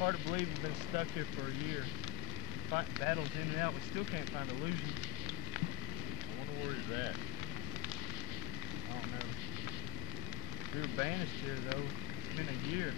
hard to believe we've been stuck here for a year. Fighting battles in and out, we still can't find illusion. I wonder where he's at. I don't know. We were banished here though. It's been a year.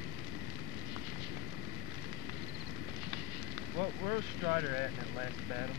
What where was Strider at in that last battle?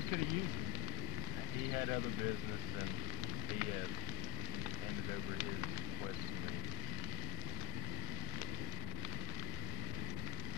We could have used him. He had other business and he has handed over his quest to me.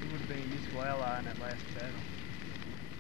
He would have been a useful ally in that last battle.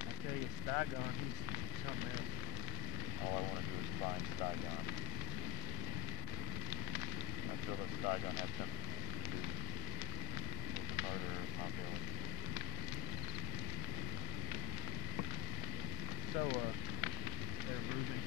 I tell you, Stygon, he's something else. All I want to do is find Stygon. I feel that Stygon has something to do with the murder of my village. So, uh, there, Ruben.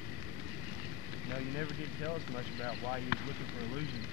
No, you never did tell us much about why you was looking for illusion.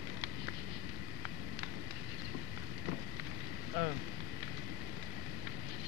Um,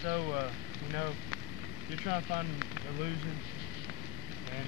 so, uh, you know, you're trying to find illusion, and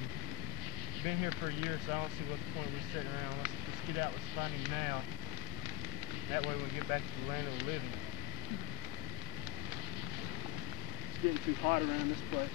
been here for a year, so I don't see what the point we sitting around. Let's, let's get out, let's find him now. That way we get back to the land of the living. It's getting too hot around this place.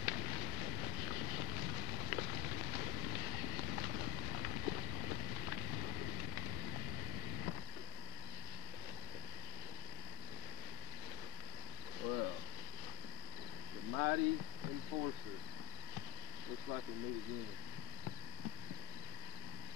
Like we meet again.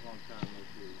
Long time no see.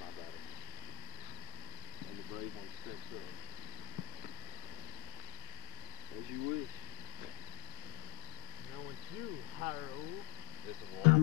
My battle. And the brave one steps up. As you wish. Now it's you, Hyrule. Tell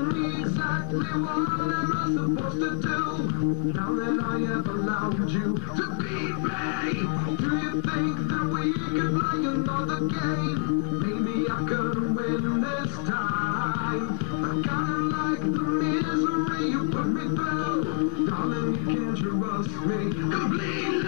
me exactly what am I supposed to do now that I have allowed you to beat me? Do you think that we can play another game? Maybe I could win this time. I kinda like the misery you put me through. Darling, you can't trust me completely.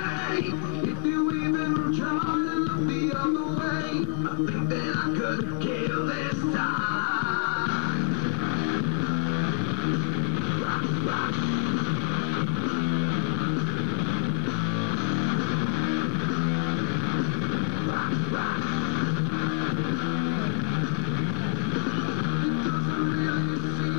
Think that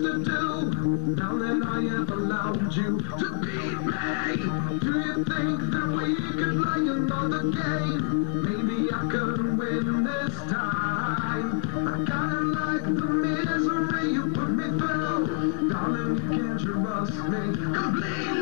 to do now that I have allowed you to beat me? Do you think that we could play another game? Maybe I could win this time. I kinda like the misery you put me through. Darling, you can't trust me completely.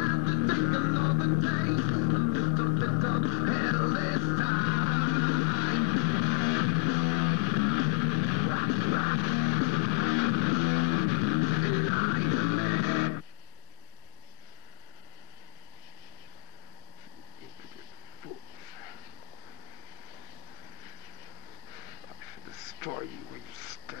You where you stand.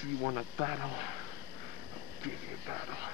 Do you want a battle? I'll give you a battle.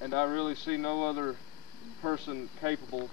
And I really see no other person capable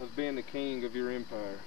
of being the king of your empire.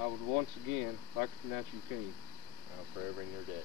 I would once again like to pronounce you king I'm forever in your debt.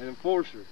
and enforcer.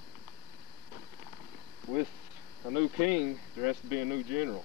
With a new king, there has to be a new general.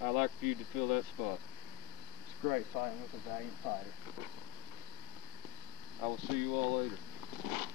I'd like for you to fill that spot. It's great fighting with a valiant fighter. I will see you all later.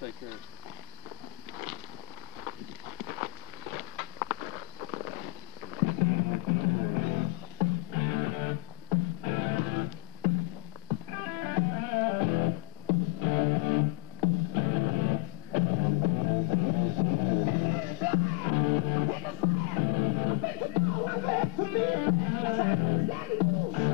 Take care.